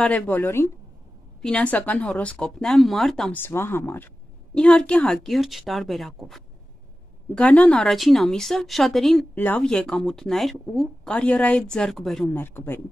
Բարև բոլորին։ Ֆինանսական հորոսկոպն է մարտ ամսվա համար։ Իհարկե հակիրճ տարբերակով։ Գանան առաջին ամիսը շատերին լավ եկամուտներ ու կարիերայի ձեռքբերումներ կբերի։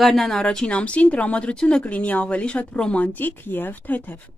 Գարնան առաջին ամսին տրամադրությունը կլինի ավելի շատ ռոմանտիկ եւ թեթև։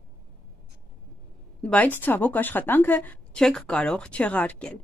Բայց ցավոք աշխատանքը չեք կարող չեղարկել։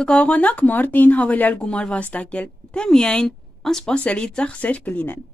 Կկարողանաք մարտին հավելյալ գումար վաստակել, թե միայն անսպասելի ծախսեր կլինեն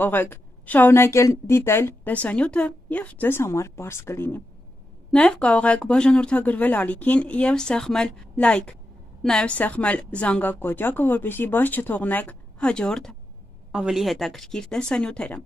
կողեք շարունակել դիտել տեսանյութը եւ ձեզ համար པարս կլինի։ Նաեւ կարող եք բաժանորդագրվել ալիքին եւ սեղմել լայք, նաեւ սեղմել զանգակ կոճակը, որպեսզի բաց չթողնեք հաջորդ ավելի հետաքրքիր տեսանյութերը։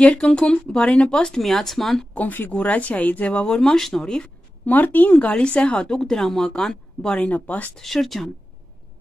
Երկնքում բարենպաստ միացման կոնֆիգուրացիայի ձևավորման շնորհիվ մարտին գալիս է հատուկ դրամական բարենպաստ շրջան։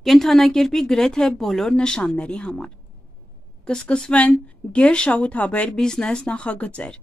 Կենթանակերպի գրեթե բոլոր նշանների համար կսկսվեն գերշահութաբեր բիզնես նախագծեր,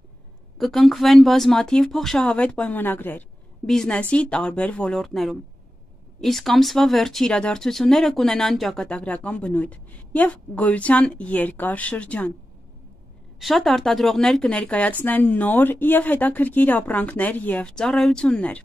կկնքվեն բազմաթիվ փոխշահավետ պայմանագրեր բիզնեսի տարբեր ոլորտներում։ Իսկ ամսվա վերջի իրադարձությունները կունենան ճակատագրական բնույթ եւ գոյության երկար շրջան։ Շատ արտադրողներ կներկայացնեն նոր եւ հետաքրքիր ապրանքներ եւ ծառայություններ։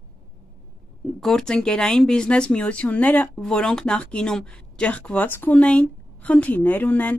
Գործընկերային բիզնես միությունները, որոնք նախկինում ճեղքվածք ունեին, խնդիրներ ունեն,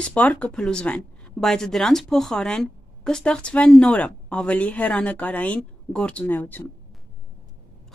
իսպար կփլուզվեն, բայց դրանց փոխարեն կստեղծվեն նորը, ավելի հերանեկարային գործունեություն։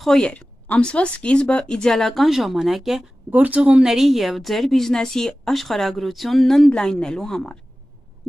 Խոյեր Ամսվա սկիզբը իդեալական ժամանակ է գործողումների եւ ձեր բիզնեսի աշխարհագրությունն ընդլայնելու համար։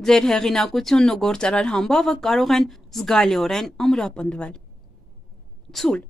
Ձեր հեղինակությունն ու գործարար համբավը կարող են զգալիորեն ամրապնդվել։ Ցուլ.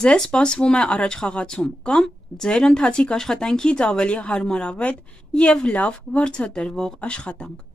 Ձեզ սպասվում է առաջխաղացում կամ ձեր ընթացիկ աշխատանքից ավելի հարմարավետ եւ լավ վարձատրվող աշխատանք։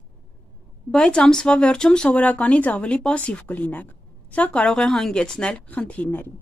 Բայց ամսվա վերջում սովորականից ավելի пассив կլինեք։ Սա կարող է հանգեցնել խնդիրների։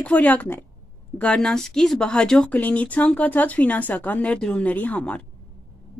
Եկվորյակներ Գարնան սկիզբը հաջող կլինի ցանկացած ֆինանսական ներդրումների համար։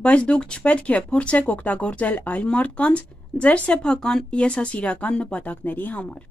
Բայց դուք չպետք է փորձեք օգտագործել այլ մարդկանց ձեր սեփական եսասիրական նպատակների համար։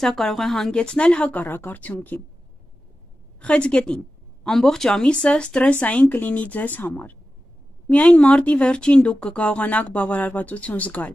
Սա կարող է հանգեցնել հակառակ արդյունքի։ Խեցգետին ամբողջ ամիսը ստրեսային կլինի ձեզ համար։ Միայն մարտի վերջին դուք կկարողանաք բավարարվածություն զգալ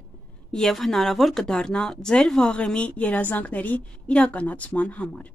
եւ հնարավոր կդառնա ձեր վաղեմի երազանքների իրականացման համար։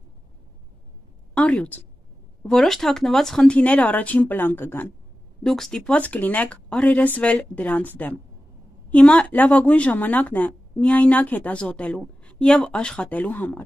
Արյուծ Որոշ թաքնված խնդիրներ առաջին պլան կգան։ Դուք ստիպված կլինեք առերեսվել դրանց դեմ։ Հիմա լավագույն ժամանակն է միայնակ հետազոտելու եւ աշխատելու համար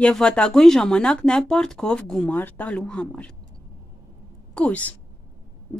եւ վատագույն ժամանակն է պարտքով գումար տալու համար։ Կույս.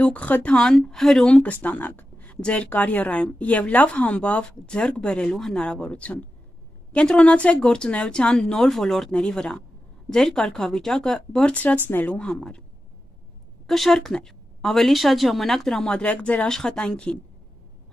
Դուք խթան հրում կստանաք ձեր կարիերայում եւ լավ համբավ ձեռք բերելու հնարավորություն։ Կենտրոնացեք գործունեության նոր ոլորտների վրա ձեր կարգավիճակը բարձրացնելու համար։ Կշարքներ. Ավելի շատ ժամանակ տրամադրեք ձեր աշխատանքին։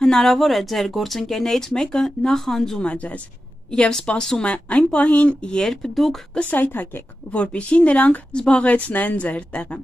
Հնարավոր է ձեր գործընկերներից մեկը նախանձում է ձեզ եւ սպասում է այն պահին, երբ դուք կսայթակեք, որpիսի նրանք զբաղեցնեն ձեր տեղը։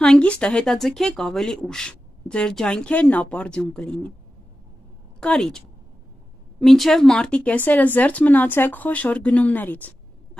Հանգիստը հետաձգեք ավելի ուշ։ Ձեր ջանքերն ապարդյուն կլինի։ Կարիճ. Մինչև մարտի կեսերը զերծ մնացեք խոշոր գնումներից։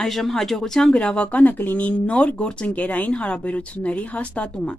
Այժմ հաջողության գրավականը կլինի նոր գործընկերային հարաբերությունների հաստատումը։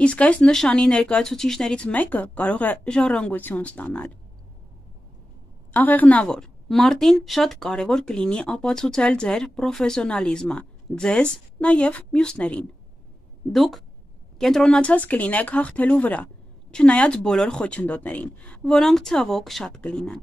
Իսկ այս նշանի ներկայացուցիչներից մեկը կարող է ժառանգություն ստանալ։ Աղեղնավոր Մարտին շատ կարևոր կլինի ապացուցել ձեր պրոֆեսիոնալիզմը, ձեզ, նաև մյուսներին։ Դուք կենտրոնացած կլինեք հաղթելու վրա, չնայած բոլոր խոչընդոտներին, որոնք ցավոք շատ կլինեն։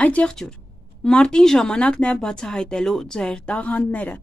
Այդ եղջյուր Մարտին ժամանակն է բացահայտելու ձեր տաղանդները։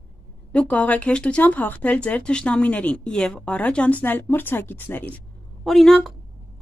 Դուք կարող եք հեշտությամբ հաղթել ձեր թշնամիներին եւ առաջ անցնել մրցակիցներից։ Օրինակ,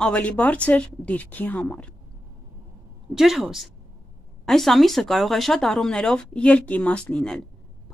ավելի բարձր դիրքի համար։ Ջրհոս Այս ամիսը կարող է շատ առումներով երկիմաստ լինել։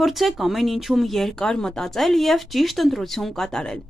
Փորձեք ամեն ինչում երկար մտածել եւ ճիշտ ընտրություն կատարել։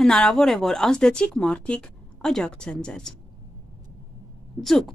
Հնարավոր է, որ ազդեցիկ մարդիկ աջակցեն ձեզ։ Ձուկ.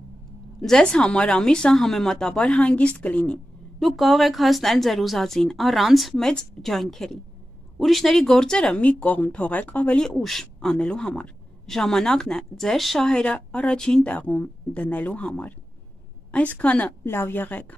Ձեզ համար ամիսը համեմատաբար հանգիստ կլինի։ Դուք կարող եք հասնել ձեր ուզածին առանց մեծ ջանքերի։ Ուրիշների գործերը մի կողմ թողեք ավելի ուշ անելու համար։ Ժամանակն է ձեր շահերը առաջին տեղում դնելու համար։ Այսքանը լավ եղեք։